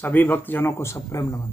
सभी भक्तजनों को सप्रेम नमन।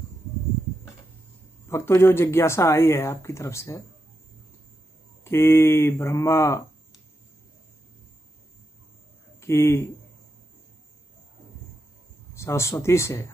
भक्तों, जो जिज्ञासा आई है आपकी तरफ़ से कि ब्रह्मा की सरस्वती से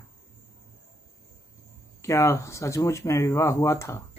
क्या सचमुच में विवाह हुआ था?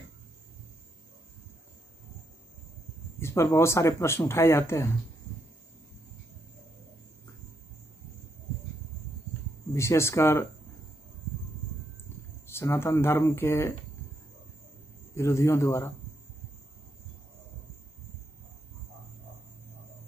इस पर बहुत सारे प्रश्न उठाए जाते हैं। विशेषकर सनातन धर्म के विरोधियों द्वारा।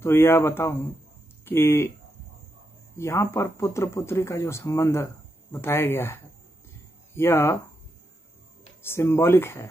तो यह बताऊँ कि यहाँ पर पुत्र पुत्री का जो संबंध बताया गया है, यह सिंबॉलिक है।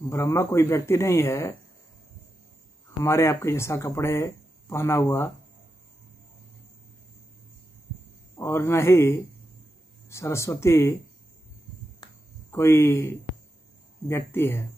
ब्रह्मा कोई व्यक्ति नहीं है, हमारे आपके जैसा कपड़े पहना हुआ और न ही सरस्वती कोई व्यक्ति है।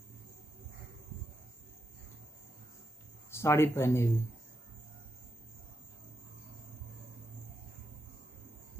साड़ी पहनी हुई।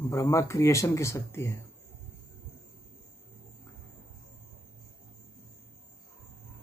ब्रह्मा क्रिएशन की शक्ति है।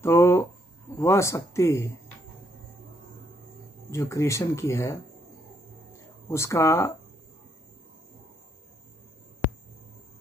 तो वह शक्ति जो क्रिएशन की है, उसका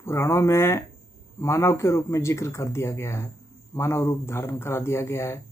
पुराणों में मानव के रूप में ज़िक्र कर दिया गया है। मानव रूप धारण करा दिया गया है।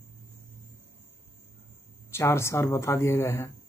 चार सार बता दिए गए हैं।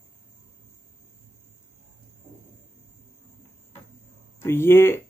तो ये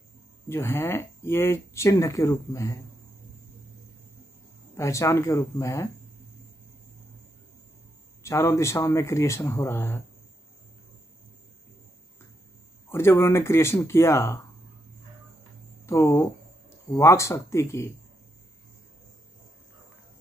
जो हैं, ये चिन्ह के रूप में है। पहचान के रूप में है। चारों दिशाओं में क्रिएशन हो रहा है। और जब उन्होंने क्रिएशन किया तो वाक शक्ति की,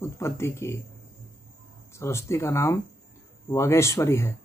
उत्पत्ति की सरस्वती का नाम वागेश्वरी है।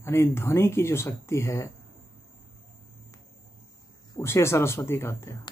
यानी ध्वनि की जो शक्ति है, उसे सरस्वती कहते हैं।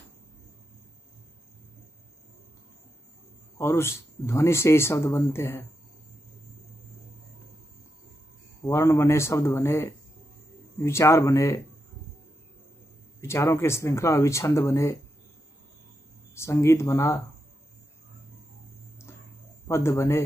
और उस ध्वनि से ही शब्द बनते हैं। वर्ण बने, शब्द बने, विचार बने विचारों की श्रृंखला विछंद बने, संगीत बना पद बने।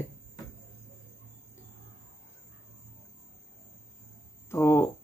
तो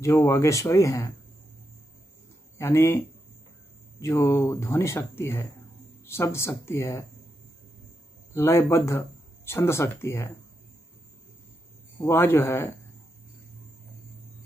जो वागेश्वरी हैं, यानी जो ध्वनि शक्ति है, शब्द शक्ति है, लयबद्ध छंद शक्ति है, वह जो है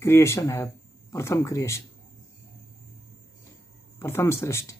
क्रिएशन है, प्रथम क्रिएशन प्रथम सृष्टि।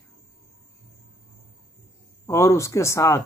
और उसके साथ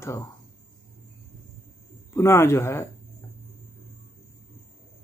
पुनः जो है,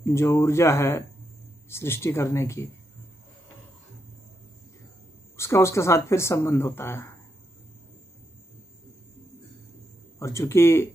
जो ऊर्जा है सृष्टि करने की, उसका उसके साथ फिर संबंध होता है। और चूँकि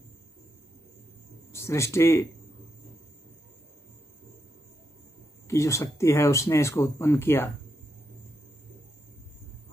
सृष्टि की जो शक्ति है, उसने इसको उत्पन्न किया।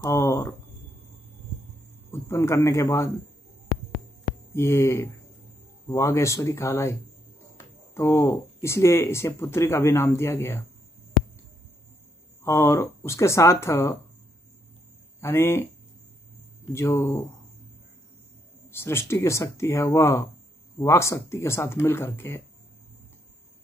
और उत्पन्न करने के बाद ये वागेश्वरी कहलाई। तो इसलिए इसे पुत्री का भी नाम दिया गया। और उसके साथ, यानी जो सृष्टि की शक्ति है, वह वाक शक्ति के साथ मिल करके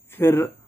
फिर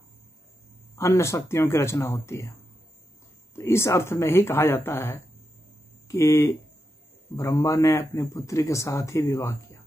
अन्य शक्तियों की रचना होती है। तो इस अर्थ में ही कहा जाता है कि ब्रह्मा ने अपनी पुत्री के साथ ही विवाह किया।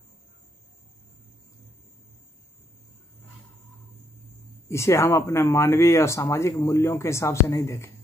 इसे हम अपने मानवीय या सामाजिक मूल्यों के हिसाब से नहीं देखें।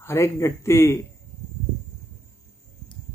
हर एक व्यक्ति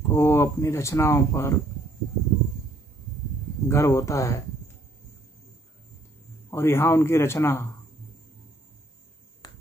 को अपनी रचनाओं पर गर्व होता है। और यहाँ उनकी रचना,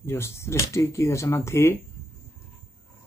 जो सृष्टि की रचना थी,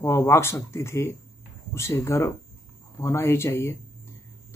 वह वाक शक्ति थी, उसे गर्व होना ही चाहिए।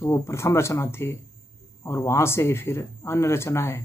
तो वो प्रथम रचना थी और वहाँ से ही फिर अन्य रचनाएँ,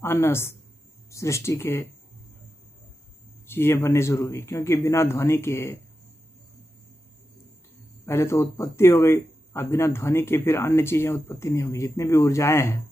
अन्य सृष्टि के चीज़ें बननी ज़रूरी क्योंकि बिना ध्वनि के, पहले तो उत्पत्ति हो गई, अब बिना ध्वनि के फिर अन्य चीज़ें उत्पत्ति नहीं होगी। जितनी भी ऊर्जाएँ हैं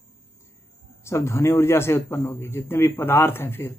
सब ध्वनि ऊर्जा से उत्पन्न होगी। जितने भी पदार्थ हैं फिर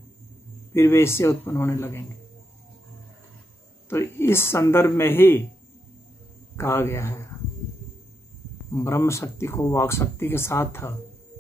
फिर वे इससे उत्पन्न होने लगेंगे। तो इस संदर्भ में ही कहा गया है, ब्रह्म शक्ति को वाक शक्ति के साथ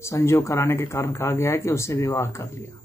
संजोग कराने के कारण कहा गया है कि उससे विवाह कर लिया।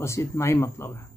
बस इतना ही मतलब है।